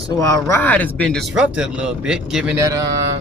So our ride has been disrupted a little bit, given that uh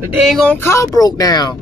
the dang on car broke down.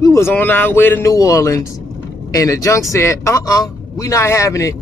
We was on our way to New Orleans, and the junk said, "Uh-uh, we not having it."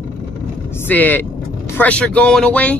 Said pressure going away,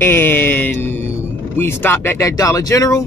and we stopped at that Dollar General,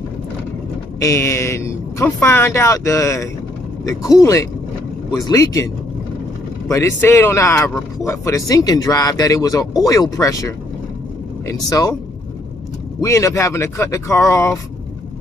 and come find out the the coolant was leaking. But it said on our report for the sinking drive that it was an oil pressure. And so we end up having to cut the car off,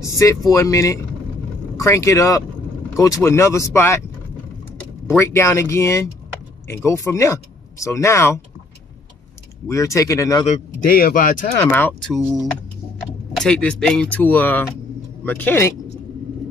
sit for a minute, crank it up, go to another spot, break down again, and go from there. So now we're taking another day of our time out to take this thing to a mechanic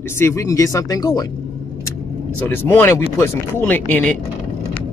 to see if we can get something going. So this morning we put some coolant in it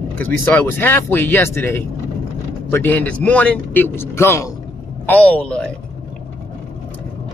because we saw it was halfway yesterday. But then this morning it was gone. All of it.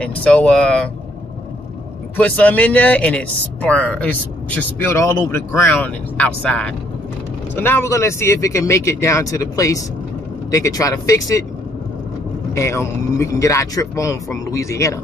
And so uh we put some in there and it it's just spilled all over the ground and outside. So now we're gonna see if it can make it down to the place they could try to fix it and um, we can get our trip home from Louisiana.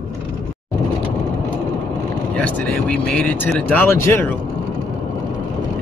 Yesterday we made it to the Dollar General.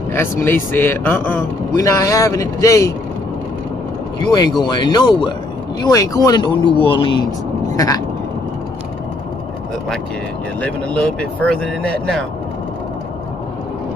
That's when they said, uh-uh, we're not having it today. You ain't going nowhere. You ain't going to no New Orleans. Look like you're, you're living a little bit further than that now.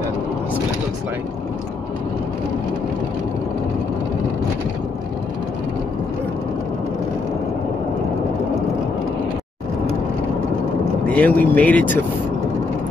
That's what it looks like. Then we made it to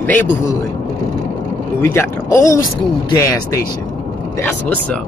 neighborhood where we got the old school gas station. That's what's up.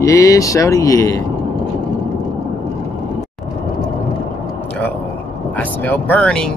Yeah, shouty, yeah. I smell burning. I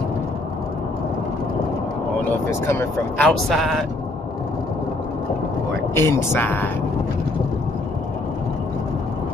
don't know if it's coming from outside or inside.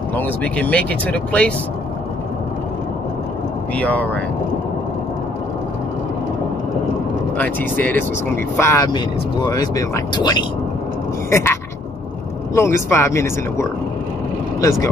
As long as we can make it to the place, be alright. Auntie said this was gonna be five minutes, boy. It's been like 20. Longest five minutes in the world. Let's go.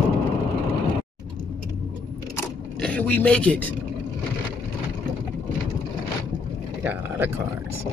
And we make it. We got a lot of cars.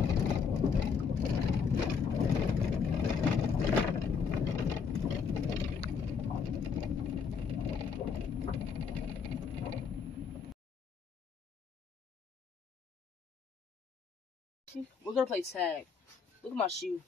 We're gonna play tag. Look at my shoe.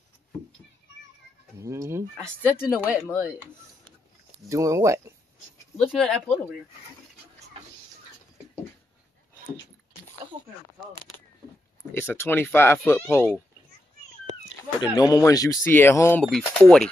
hmm I stepped in the wet mud. Doing what? Lifting up that pole over there. That's fucking tall. It's a 25 foot pole. But the normal ones you see at home will be 40.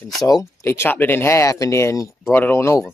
And so they chopped it in half and then brought it on over.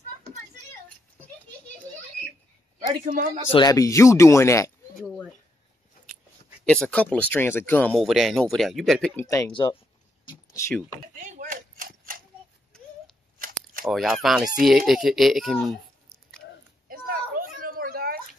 Already come on. So that'd be you doing that. It's a couple of strands of gum over there and over there. You better pick them things up. Shoot. Oh, y'all finally see it. It, it, it can, It's not frozen no more, guys.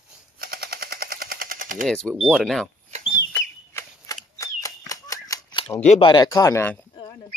Yeah, it's with water now. Don't get by that car now. Oh, I know.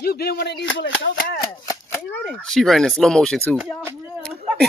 You been one of these bullets so bad. Are you ready? She ran in slow motion too. Yeah, real. no,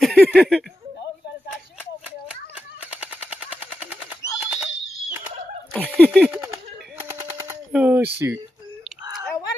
you better stop shooting over there. oh shoot.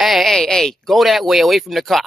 Hey, hey, hey, go that way away from the car.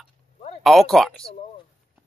All cars.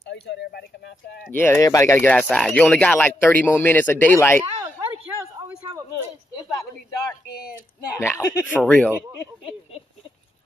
Oh, you told everybody to come outside? Yeah, everybody gotta get outside. You only got like 30 more minutes of daylight Cows, why do cows always have a look? It's about to be dark and now. now, for real.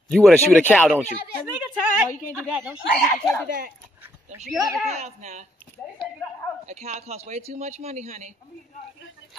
You wanna shoot a cow, don't you? No, you can't do that. Don't shoot. You can't do that. Don't shoot little cows now. A cow costs way too much money, honey.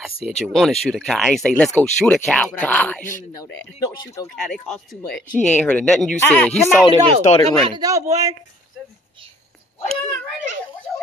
I said you wanna shoot a cow. I ain't say let's go shoot a cow. No, but I need Gosh. him to know that. Don't shoot no cow. They cost too much. He ain't heard of nothing you Ah, said. He saw out the them and door. started come running. out the door, boy.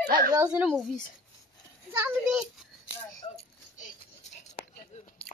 That girl's in the movies.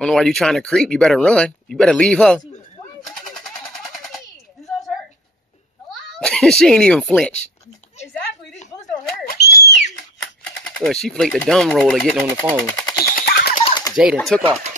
I don't know why you trying to creep. You better run. You better leave her. These she ain't even flinch. Exactly. These bullets don't hurt. Look, she played the dumb role of getting on the phone. Jaden took off.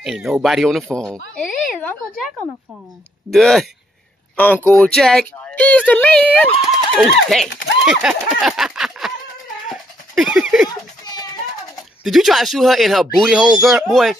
Ain't nobody on the phone. It is Uncle Jack on the phone. The Uncle Jack, he's the man. Oh, hey. Did you try to shoot her in her booty hole, girl, boy?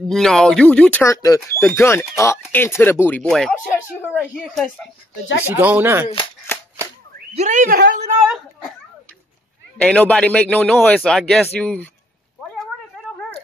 No, you you turned the, the gun up into the booty, boy. I'm trying to shoot her right here because the jacket. She gone now. Do they even hurt Lenora? Ain't nobody make no noise, so I guess you. Why y'all running? They don't hurt.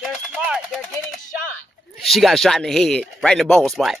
They're smart. They're getting shot. She got shot in the head, right in the ball spot.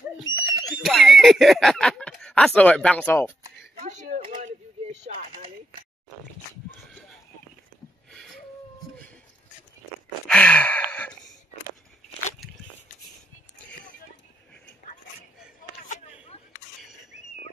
I saw it bounce off. You should run if you get shot, honey.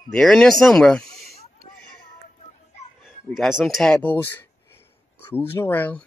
They're in there somewhere. We got some tadpoles cruising around.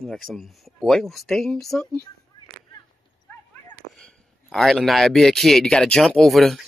Like some oil stain or something. All right, Lanaya, be a kid. You got to jump over the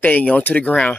thing onto the ground.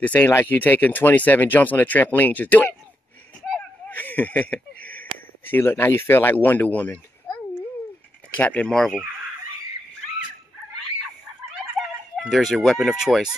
This ain't like you taking 27 jumps on a trampoline. Just do it. See, look, now you feel like Wonder Woman. Captain Marvel. There's your weapon of choice.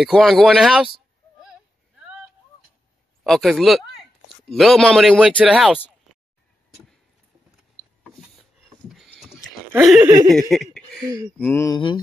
Did Quan go in the house? Oh, cause look, little mama then went to the house. mm-hmm.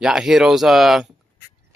Y'all hear those uh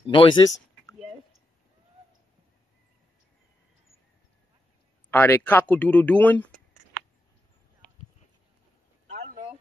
noises? Yes. Are they cockle doodle doing? I don't know.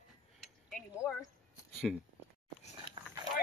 Anymore. Hmm. All right,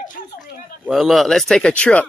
choose room. Well, look, let's take a trip.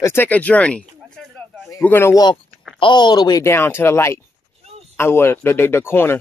Let's take a journey. I turned it off, guys. We're gonna walk all the way down to the light. Uh, I will the, the, the corner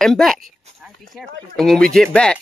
and back. And when we get back,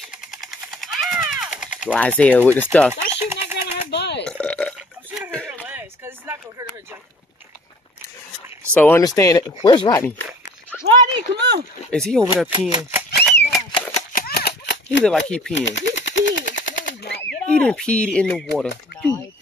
go Isaiah with the stuff. Shooting that girl in her butt. I'm shooting her legs because it's not going to hurt her. So understand it. Where's Rodney? Rodney, come on. Is he over there peeing? He look like he peeing. He didn't pee in the water.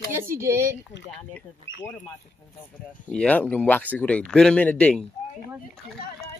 Yes, he did. down there because the water moccasins over there. Yep, them waxes who they bit him in a ding.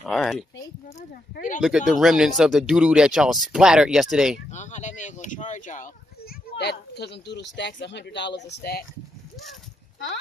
All right. Look at the remnants of the doodoo -doo that y'all splattered yesterday. Uh huh. That man gonna charge y'all. That cousin Doodle stacks a hundred dollars a stack.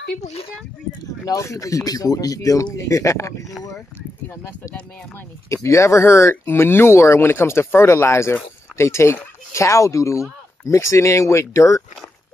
People eat them? No, people use People them for eat fuel. them. They use them for manure. You know, messed up that man money. If you ever heard manure when it comes to fertilizer, they take cow doo-doo, mix it in with dirt,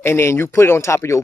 and then you put it on top of your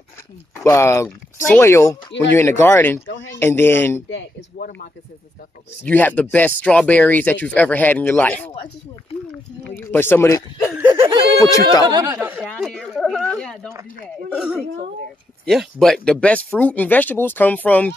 uh, soil when you're in the garden, and then. It's water moccasins and stuff over there. you have the best strawberries that you've ever had in your life. Oh, I just want people to hear. But some of it, what you thought? Jump down there. with these- Yeah, don't do that. It's snakes over there. Yeah, but the best fruit and vegetables come from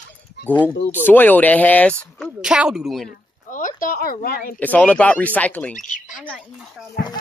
soil that has cow doo-doo in it. Oh, I thought our rotten. It's all about recycling. I'm not eating strawberries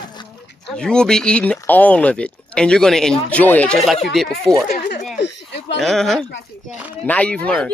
no. You will be eating all of it, and you're gonna enjoy it just like you did before. Uh huh. Now you've learned.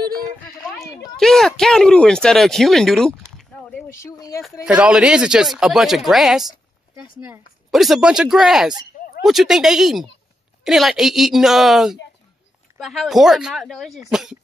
Yeah, cow doo-doo instead of human doo-doo, No, they were shooting yesterday. because all it is is just a bunch of grass. That's nasty. But it's a bunch of grass. What you think they eating? It ain't like they eating uh But how it Pork.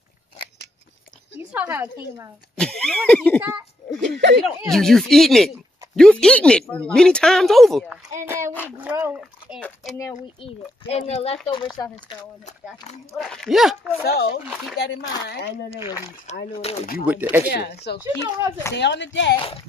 came out though, it's just. You saw how it came out. You want to eat that? you you've eaten it. You've eaten it many times over. And then we grow it, and then we eat it. And the leftover stuff is thrown in it. That's Yeah. So you keep that in mind. I know that. I know they You with the extra. Yeah. So keep stay on the deck.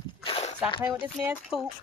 Stop playing with this man's poop.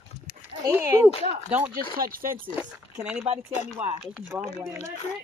And don't just touch fences. Can anybody tell me why?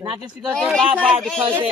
Not just because they're barbed wire, because they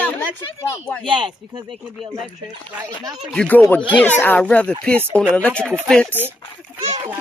yes, because they can be electric, right? It's not for You go against, I'd rather piss on an electrical fence.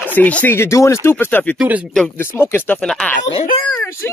See, see, you're doing the stupid stuff. You threw this, the, the smoking stuff in the eyes, man.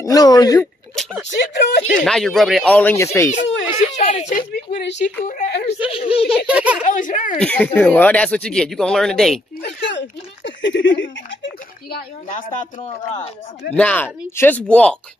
No, you. She threw it. Now you're rubbing it all in your face. She threw it. She tried to chase me with it. She threw it at herself. that was her. Oh, well, that's what you get. You're gonna learn today. You got yours? Now stop throwing rocks. Nah, just walk.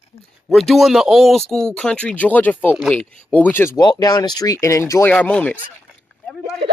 We're doing the old school country Georgia folk way, where we just walk down the street and enjoy our moments. Everybody,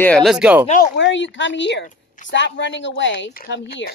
Yeah, let's go. No, where are you? Come here. Stop running away. Come here.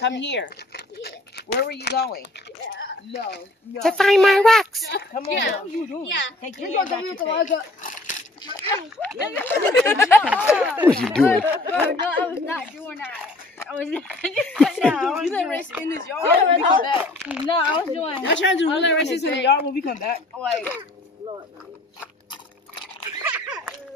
Come here. Where were you going? To find my rocks. Come on. Yeah. Yeah. Take your hands out your face. What you doing? Oh, no, I was not doing that. I was not No, we let race in this yard when we come back. No, I was doing Y'all trying to do relay races in the yard when we come back? Like,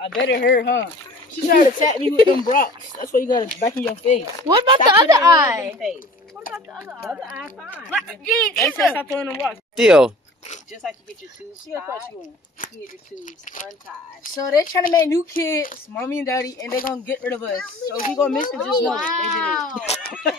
I bet it hurt, huh? She tried to attack me with them rocks. That's why you got it back in your face. What about Stop the other putting your hands eye? in your face. What about the other eye? The other eye? eye, fine. That's why stop throwing them rocks. Still, Just like you get your tubes She got tied, caught you in. you get your tubes untied. So they're trying to make new kids, mommy and daddy, and they're gonna get rid of us. So we gonna miss it, just Oh, know wow. they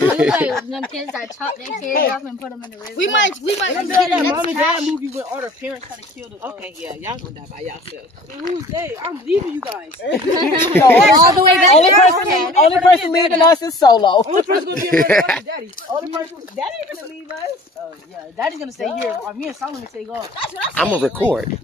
You like them kids that chop their kids off and put them in the river. did it. We might, we might Let's do get that it. mom and dad movie where all the parents try to kill the. Okay, yeah, y'all gonna die by yourself. Uh, who's they? I'm leaving you guys. all the way back Only there. person, only person leaving us is solo. Only person gonna be around is daddy. Only person, that ain't gonna leave us. Uh, yeah, daddy's gonna stay here. While me and Solomon take off. I'm gonna record.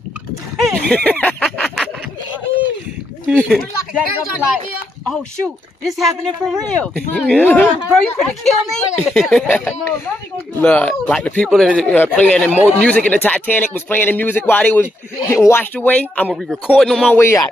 Daddy gonna be like, oh shoot, this happening for real. Bro, Look, you finna kill me? No, gonna do it. like the people that uh, playing the mo- music in the Titanic was playing the music while they was getting washed away. I'm gonna be recording on my way out.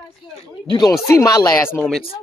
You gonna see my last moments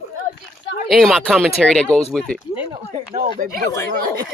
and my commentary that goes with it. They know, no, baby, what's wrong?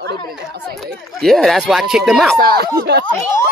Oh, they been in the house all day. Yeah, that's why I kicked them out.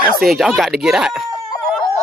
I said y'all got to get out.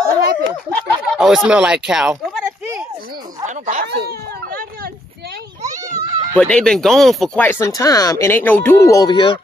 What happened? Oh, it smelled like cow. What about a fish? Mm, I don't got to. But they've been gone for quite some time and ain't no doodle over here.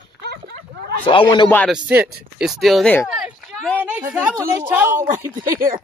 So I wonder why the scent is still there. Man, they travel. They all travel. right there.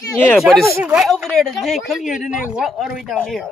Yeah, but it's Travel right over there. To then come here. Then they walk all the way down here.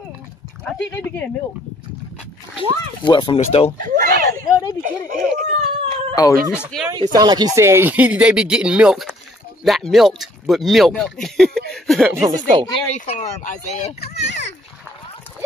I think they be getting milk. what What from the stove? No, they be getting milk. Oh, you, it sounds like he said they be getting milk, not milked, but milk from This the is a stove. dairy farm, Isaiah.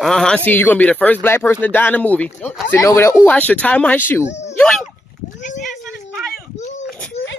Uh huh. See, you're gonna be the first black person to die in the movie. Sitting over there. Ooh, I should tie my shoe. Yoink!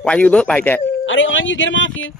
Why you look like that? Are they on you? Get them off you.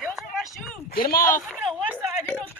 Get them off.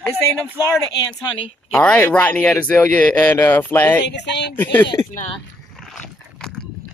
This ain't them Florida ants, honey. Get All them right, ants Rodney off you. Adazelia and uh, This Flag. ain't the same ants now.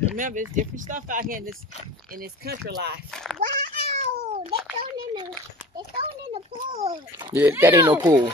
Remember, it's different stuff out here in this in this country life. Wow, they're thrown in the, they're thrown in the pool. Yeah, that ain't no pool.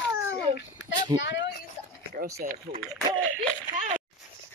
Girl said pool.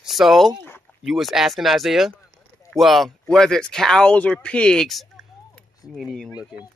So, you was asking Isaiah? Well, whether it's cows or pigs, you ain't even looking.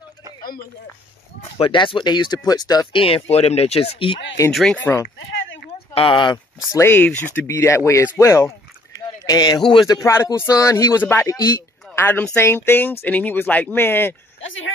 But that's what they used to put stuff in for them to just eat and drink from. Uh, slaves used to be that way as well. And who was the prodigal son? He was about to eat out of them same things, and then he was like, "Man,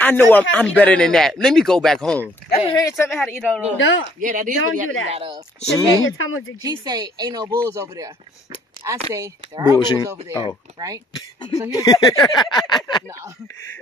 I know I'm, I'm better than that. Let me go back home." That's what Harriet taught me how to eat all those. No, Yeah, that is Don't what do you that. got of. Mhm. the time the He say ain't no bulls over there. I say there are Bullshit. bulls over there, Oh. right? So here's no.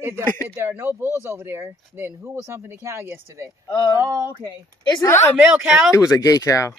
If there, if there are no bulls over there, then who was humping the cow yesterday? Uh, Oh, okay. isn't it a male cow? It was a gay cow.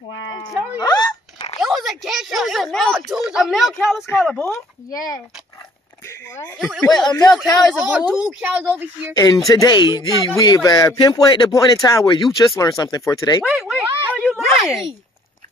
Wow. It was a gay cow. It was all twos A male cow is called a bull? Yeah. What? Wait, a male cow is a bull? two cows over here. And today, the, we've uh, pinpointed the point in time where you just learned something for today. Wait, wait, Are you lying.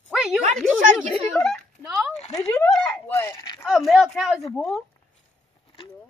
Wait, you, Rodney, you, you trying to you, get did me you know that? No. Did you know that? What? A male cow is a bull? No.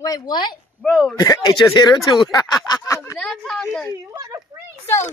Wait, what? Bro, it just hit her too. So male cows are, so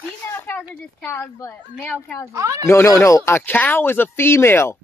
female cows are just cows, but male cows are no, no, no. A cow is a female.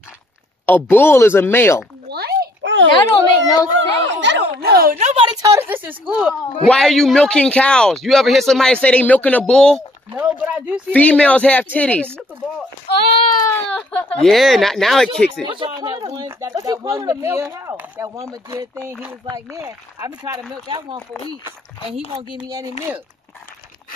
A bull is a male. what? bro. That don't make no sense. That don't, no, nobody taught us this in school. Why are you milking cows? You ever hear somebody say they milking a bull? No, but I do see Females that- have they got a titties. knuckleball. Oh! Yeah, now, now it kicks it. What's that one, that, What's that it one called? A male Madeira, cow. that one Madeira thing, he was like, man, I've been trying to milk that one for weeks, and he won't give me any milk.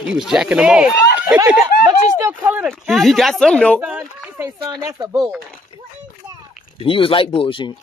He was jacking them Hey, off. but, but you still call it a cow. He, he got some milk. Son, he say, son, that's a bull. What is that? He was like bullshit.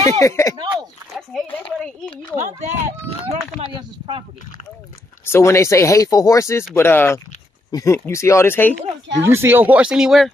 no, That's hey, that's what they eat. You bump gonna that. You're on somebody else's property. So when they say hay for horses, but uh, you see all this hay? Do you see a horse anywhere?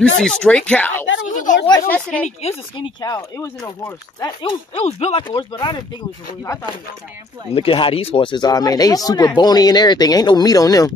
You see straight I cows. thought it was a horse, it was, skinny, it was a skinny cow. It wasn't a horse. That it was it was built like a horse, but I didn't think it was a horse. I thought it was a cow. Look at how these horses are, man. They super bony and everything. Ain't no meat on them.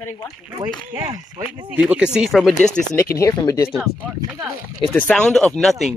So they watching. Wait, yes, waiting to see. People can see from a distance and they can hear from a They distance. got, they got. It's the sound of nothing.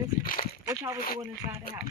What y'all was doing inside the house?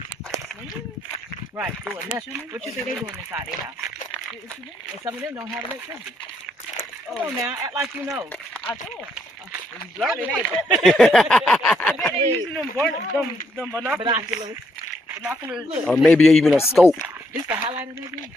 Right, doing nothing. What you think they doing inside their house? And some of them don't have electricity. Come on now, act like you know. I do. Oh, you learning, ain't? I bet they using them, bar- them, them binoculars. Binoculars. Binoculars. Or maybe even a scope. This the highlight of their day.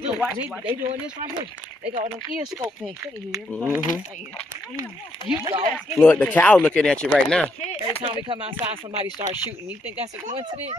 You Look, watch it, they doing this right here. They got them ear scope things. They can hear everything. Mhm. You go. Look, the cow looking at you right now. Every time we come outside, somebody starts shooting. You think that's a coincidence?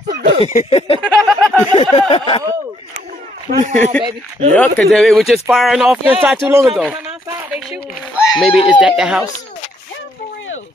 Oh, Come on, baby. Yep, because it was just firing off Yeah, inside too long ago. Come outside, they shooting. Maybe is that the house? Yeah, for real.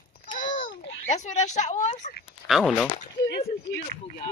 that's what that shot was. I don't know. This is beautiful, y'all.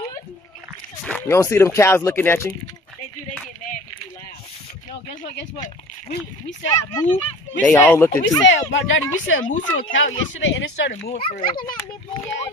You don't see them cows looking at you. They do. They get mad if you loud. Yo, guess what? Guess what? We we said move. We They said, all looking We too. said my daddy. We said move to a cow yesterday, and it started moving for real.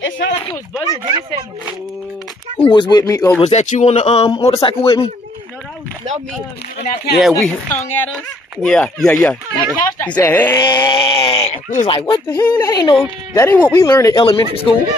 It sounded like it was buzzing. Then it said move. Who was with me? Or was that you on the um motorcycle with me? No, that was that was me. And that cow Yeah, yeah, we- his tongue at us. Yeah, yeah, yeah. That cow He started. said, "Eh." he was like, what the hell? That ain't no, that ain't what we learned at elementary school.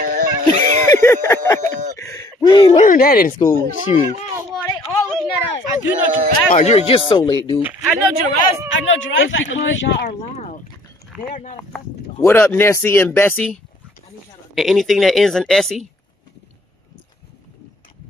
we ain't learned that in school. Shoot. Oh, well, they all looking at us. I do know giraffes. Oh, you're just so late, dude. I know giraffes. I know giraffes like the Because y'all are loud. They are not accustomed What up, Nessie and Bessie? And anything that ends in Essie?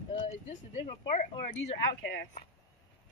Uh, is this a different part or these are outcasts?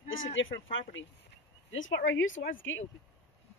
This is different property. This part right here, so why is the gate open?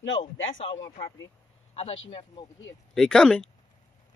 No, that's all one property. I thought you meant from over here. They coming.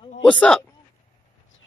What's up?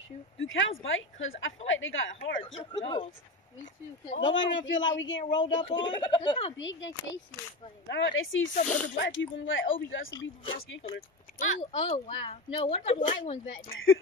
Shoot. Do cows bite? Cause I feel like they got hard jaws. Me too, 'cause Nobody don't feel like we getting rolled up on. Look how big their face is. Like, Now they see some other black people and like, oh, we got some people with skin color. ooh, oh wow. No, what about the white ones back there?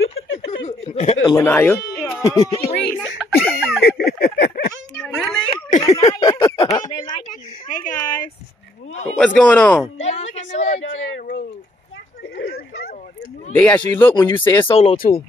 Lanaya. Reese. really? they like you. hey guys. What's going on? That look at someone down there in the road. They actually look when you say solo too.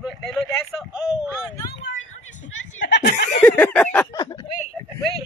Look, they look at so. Oh. no worries, I'm just stretching. Wait, wait.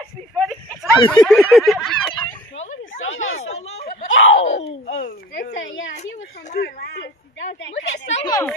actually funny. Bro, look at Solo. Solo. Oh. Oh. They said, yeah, he was from our last. That was that Look at Solo.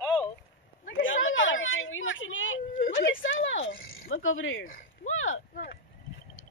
Oh. Look at Y'all look at Solo. everything we looking at? Look at Solo. Look over there. Look.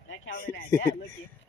That cow and that dad looking.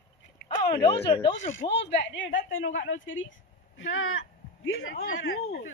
Oh, those are those are bulls back there. That thing don't got no titties. Huh? These are all bulls.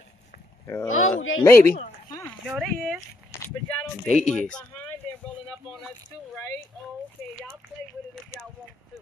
Uh, oh, they maybe. are. No, they is. But y'all don't They think what's is. behind them rolling up on us too, right? Oh, okay. Y'all play with it if y'all want to.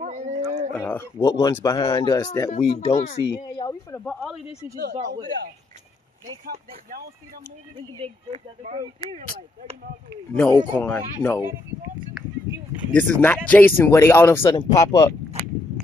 Uh, what one's behind us that we don't see? Yeah, y'all, we finna butt all of this and just Look, bought with. there. They come. They, don't see them moving. Look at big birds that right there, like 30 miles away. No, Quan, no. This is not Jason where they all of a sudden pop up.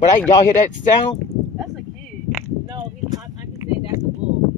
But I, y'all hear that sound? That's a kid. No, he, I, I just said that's a bull.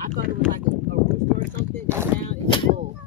I thought it was like a, a rooster or something. That sound is a bull.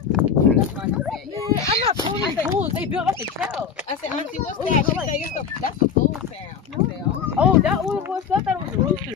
That's why I said. Man, I'm not calling them bulls. They built like a cow. I said, Auntie, what's that? She said, it's a, that's a bull sound. I said, oh. Oh, that one was. I thought it was a rooster.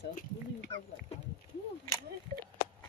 So.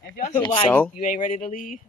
If y'all So see why So? you, you ain't ready to leave?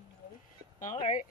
All right.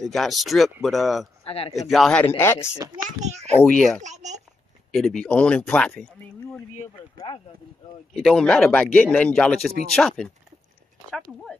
It got stripped, but uh, If y'all had an that axe, oh yeah, it'd be on and popping. I mean, we wouldn't be able to grab nothing. Uh, It don't matter No, about getting nothing, y'all would just be chopping. chopping what?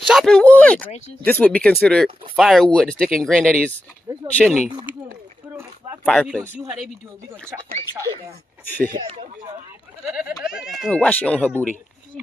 Chopping wood! This would be considered firewood to stick in granddaddy's That's what we chimney. gonna. We gonna put on the flat Fireplace. Gonna how they be doing. We gonna chop the chop down. oh, why she on her booty? You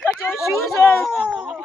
got your shoes on.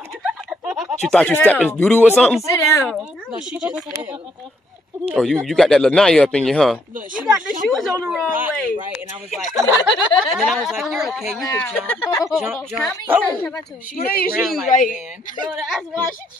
She thought you stepped in doo doo or something? Sit down. No, she just fell. Oh, you you got that Lanaya up in you, huh? Look, she You got the shoes on the wrong Rodney, way. Right, and I was like, you and then I was like, you're okay, you can jump, jump, jump. How many times have I told She you? Put hit the ground like, right. man. Bro, that's why she.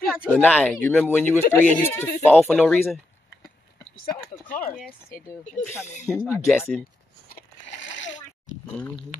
she got two Lanaya, you remember when you was three and you used to fall for no reason? You sound like a car. Yes. It do. It's. You guessing. Mhm.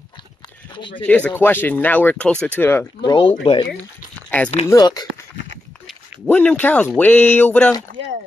Here's a question. Now we're closer to the road, but as we look, wouldn't them cows way over there? Yes.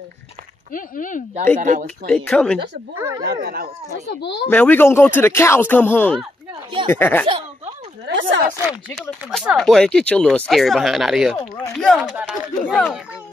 Mm-mm. Y'all They, thought they, I was they coming. That's a bull right Y'all thought I was That's a bull? Man, we gonna go till the cows come home. No. Yeah. What's up? What's up? So jiggling from What's up? Boy, get your little scary behind out of here. Yo. Y'all thought I was Yo. playing.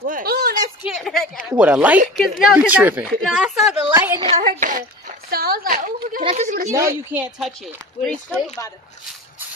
What? Oh, that scared the heck out of me. What a light? Cause no, You cause tripping. I, no, I saw the light and then I heard the. So I was like, oh, we're gonna touch it No, you can't touch it. With a Reese, stick? about it.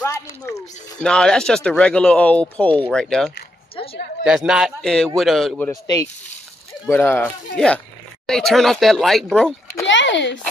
Rodney moves. No, that's just a regular old pole right there. That's not uh, with a with a stake. But uh, yeah. They turn off that light, bro. Yes.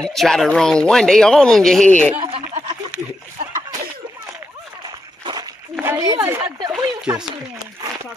You try the wrong one, they all on your head. Yes.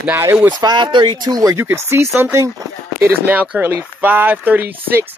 Now it was 5:32 where you could see something. It is now currently 5:36.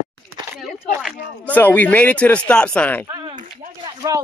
So we've made it to the stop sign.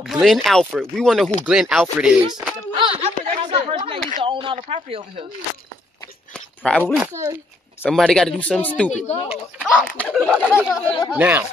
Glenn Alfred. We wonder who Glenn Alfred is. That's the person that used to own all the property over here. Probably. Somebody got to do something stupid. Now,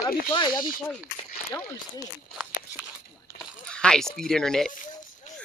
Y'all be quiet. Y'all be quiet. Y'all understand. high speed internet.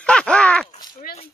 Really?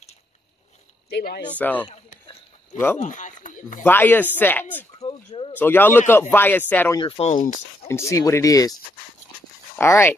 They lying. so, well, Viasat. So y'all look up Viasat on your phones and see what it is. All right.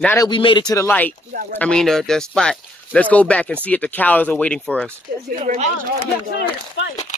Now that we made it to the light, I mean the, the spot, let's go back and see if the cows are waiting for us.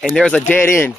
And there's a dead end.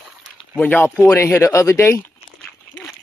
When y'all pulled in here the other day,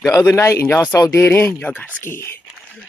the other night, and y'all saw dead end, y'all got scared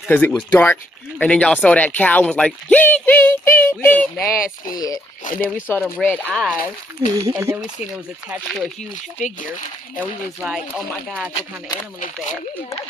because it was dark. And then y'all saw that cow and was like, "Hee, hee, hee, We hee." was scared. And then we saw them red eyes. And then we seen it was attached to a huge figure. And we was like, oh my God, what kind of animal is that?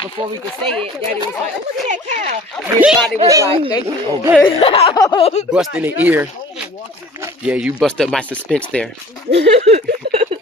Before we could say it, Daddy was like, oh, look at that cow. Rodney was like, thank you. Oh, my God. Bust in the ear. Yeah, you bust up my suspense there.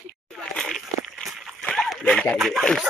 Yeah, you gotta get close.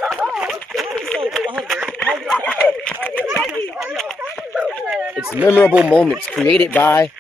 It's memorable moments created by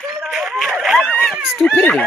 stupidity.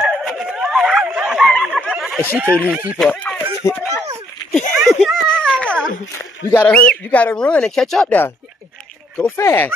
And she can't even keep up. you gotta hurry, you gotta run and catch up now. Go fast.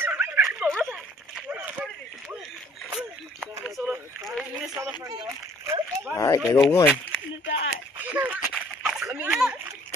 All right, there go one.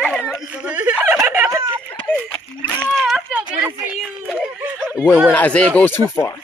When when Isaiah goes too far.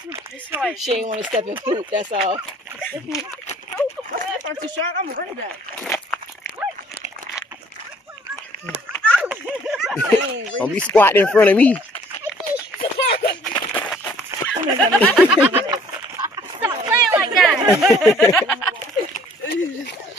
She ain't want to step in poop, that's all. I'm too short. I'm a running back. Don't be squatting in front of me. Stop playing like that.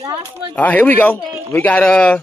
Last one. All right, here we go. We got uh,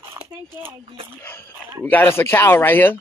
we got us a cow right here.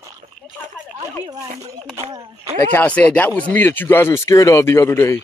I'll be around here because, uh, That cow said that was me that you guys were scared of the other day.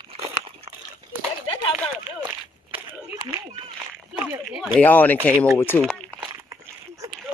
They all then came over too.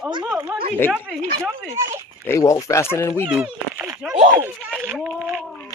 Oh look, look, he's They- jumping. He's jumping. They walk faster than we do. He's jumping. Whoa.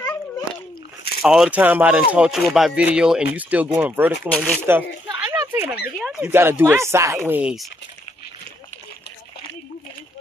All the time I done taught you about video and you still going vertical on this stuff. No, I'm not taking a video. I'm You gotta do it sideways.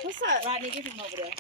What's up? Rodney, get him over there.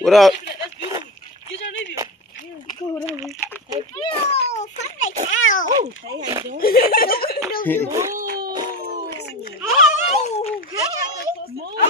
What up? Get your review. Ew, fuck the cow. Hey, how you doing? Ooh. Hey,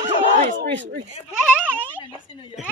hey, Reese, Reese, Reese. hey, hey,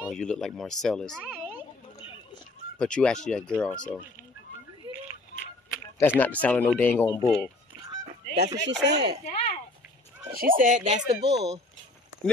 Oh, you look like Marcellus, but you actually a girl, so that's not the sound of no dang on bull. That's what she said. She said that's the bull.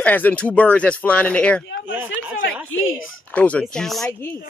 As in two birds that's flying in the air, Yeah, Them that's sound what I like said. geese. those are They sound geese. like geese.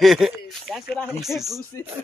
That's what I heard. Gooses.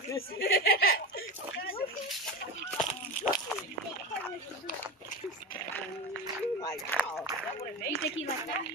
like, oh, that what it You think he like that?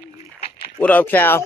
What up, Cal?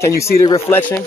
Can you see the reflection?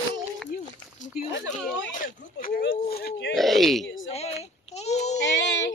Hey. Hey, Hey.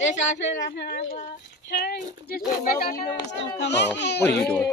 This our friend. our friend, our friend. Hey. Just put this on her. Oh, what are you doing?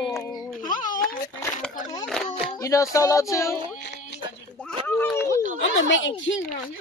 You know Solo too? I'm the main king around here.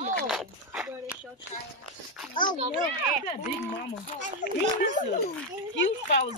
Oh, no. That big mama. Huge follows.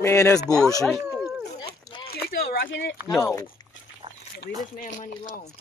Man, that's bullshit. Can you throw a rock in it? No. Leave this man money alone.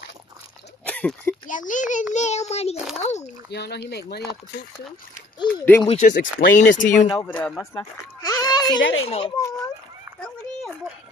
You leave this man money alone. You don't know he make money off the poop too? Ew. Didn't we just explain this to you? over there. Must not. See, that ain't no-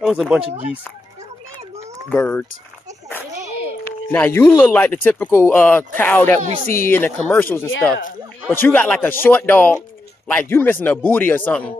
Over there. That was a bunch of geese, Over there, boy. birds. That's a bird. Now you look like the typical uh, cow that we see in the commercials and stuff, but you got like a short dog, like you missing a booty or something.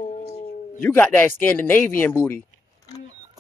You got that Scandinavian booty.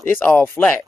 It's all flat.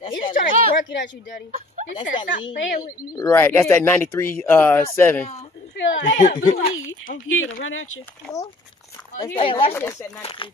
That's He that just lean. started twerking at you, daddy. This That's said, that stop lean playing meat. with me. Right, that's that 93 uh 7. Yeah, booty. Oh, he's gonna run at you. Boy. That's Hey, watch that's that 93%.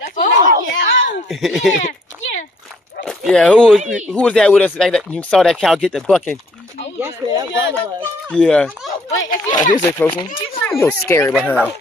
That's Oh, yeah. yeah, yeah. yeah, who was who was that with us? Like that, you saw that cow get the bucking. Mm-hmm. Yesterday, that was all. Yeah. Wait, if you Oh, here's a close one. You go scary behind.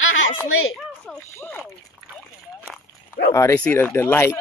I had slick. Oh, they see the, the light.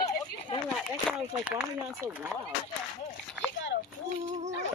That, like, was like, why are y'all so loud?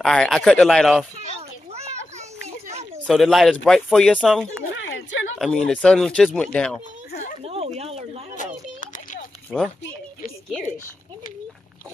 All right, I cut the light off. So the light is bright for you or something? I mean, the sun just went down. No, y'all are loud. Well, It's skittish. all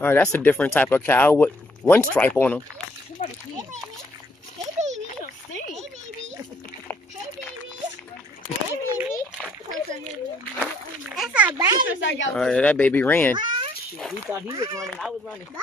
right, that's a different type of cow with one stripe on them. Hey, baby. Hey, baby. Hey, baby. Hey, baby. That's a baby. All right, that baby ran. He thought he was running. I was running.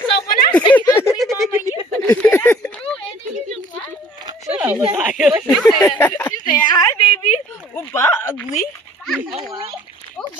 So when I say ugly, mama, you finna say that's blue, and then you can laugh. Shut up, Maya. She said, she said, hi, baby. Well, bye, ugly.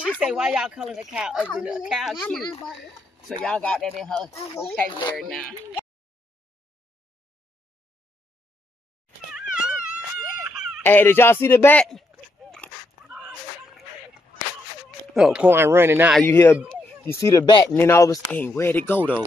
She said, why y'all calling the cow ugly? The cow cute. So y'all got that in her vocabulary now. Hey, did y'all see the bat? Oh, Corn running now. You hear, you see the bat, and then all of a sudden, hey, where'd it go though?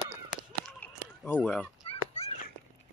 Oh well.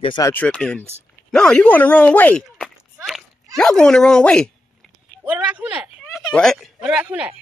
Guess our trip ends. No, you going the wrong way. Y'all going the wrong way. What a raccoon at? What? What a raccoon at?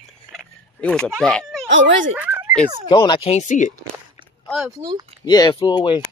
It was a bat. Oh, where is it? It's gone. I can't see it. Oh, it flew? Yeah, it flew away.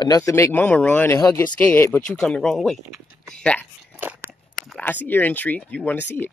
Enough to make Mama run and her get scared, but you come the wrong way. I see you're intrigued. You want to see it.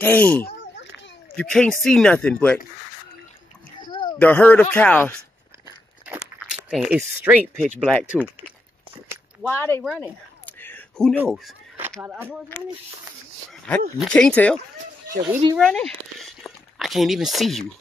Dang. You can't see nothing but the herd of cows. Dang, it's straight pitch black too. Why are they running? Who knows? Why the other ones running? I, you can't tell. Should we be running? I can't even see you.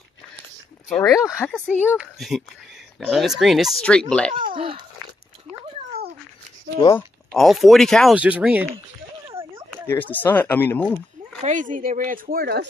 For real? I can see you. Now on the screen, it's straight black. No, no. Well, all 40 cows just ran. There's the sun. I mean, the moon. Crazy, they ran toward us.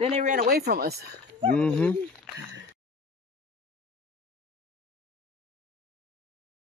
Then they ran away from us. Mm-hmm.